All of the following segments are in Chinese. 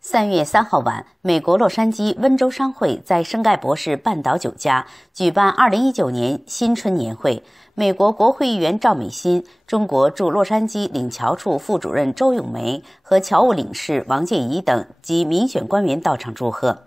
三月三号晚，美国洛杉矶温州商会在圣盖博士半岛酒家举办二零一九年新春年会。美国国会议员赵美心、中国驻洛杉矶领侨处副主任周永梅和侨务领事王建怡等及民选官员到场祝贺。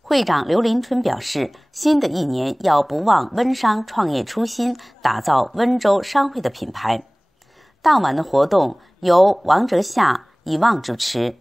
会长刘林春表示，新的一年要不忘温商创业初心，打造温州商会的品牌。当晚的活动由王哲夏、以望主持。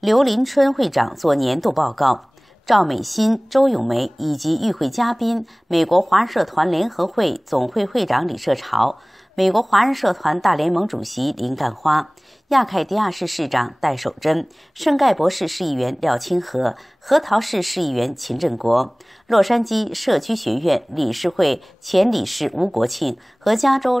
刘林春会长做年度报告，赵美心、周咏梅以及与会嘉宾，美国华人社团联合会总会会长李社潮，美国华人社团大联盟主席林干花，亚凯迪亚市市长戴守贞，圣盖博士市议员廖清和，核桃市市议员秦振国，洛杉矶社区学院理事会前理事吴国庆和加州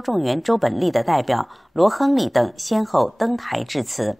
众员周本利的代表罗亨利等先后登台致辞。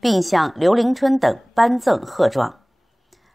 并向刘林春等颁赠贺状。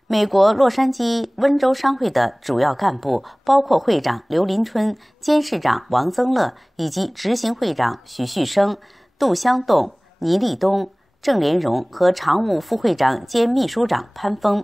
美国洛杉矶温州商会的主要干部包括会长刘林春、监事长王增乐以及执行会长许旭生、杜湘栋、倪立东、郑连荣和常务副会长兼秘书长潘峰。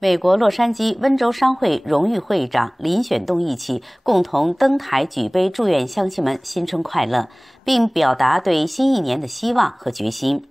美国洛杉矶温州商会荣誉会长林选栋一起共同登台举杯，祝愿乡亲们新春快乐，并表达对新一年的希望和决心。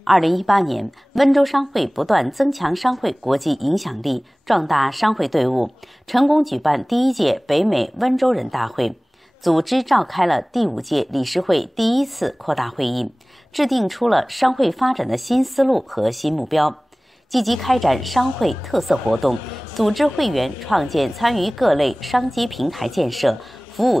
二零一八年，温州商会不断增强商会国际影响力，壮大商会队伍，成功举办第一届北美温州人大会，组织召开了第五届理事会第一次扩大会议，制定出了商会发展的新思路和新目标，积极开展商会特色活动，组织会员创建参与各类商机平台建设，服务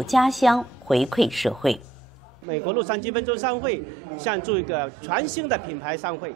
家乡，回馈社会。美国洛杉矶温州商会想做一个全新的品牌商会，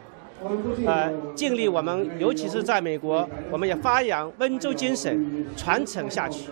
呃，尽力我们，尤其是在美国，我们要发扬温州精神，传承下去。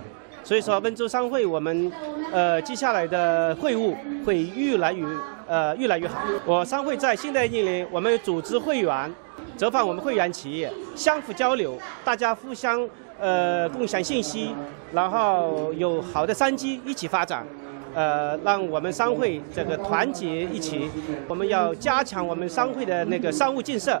所以说，温州商会我们呃接下来的会务会越来越呃越来越好。我商会在新的一年，我们组织会员，走访我们会员企业，相互交流，大家互相呃共享信息，然后有好的商机一起发展。呃，让我们商会这个团结一起，我们要加强我们商会的那个商务建设，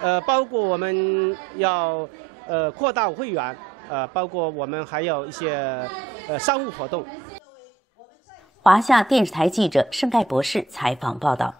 呃，包括我们要呃扩大会员，呃，包括我们还有一些呃商务活动。华夏电视台记者盛盖博士采访报道。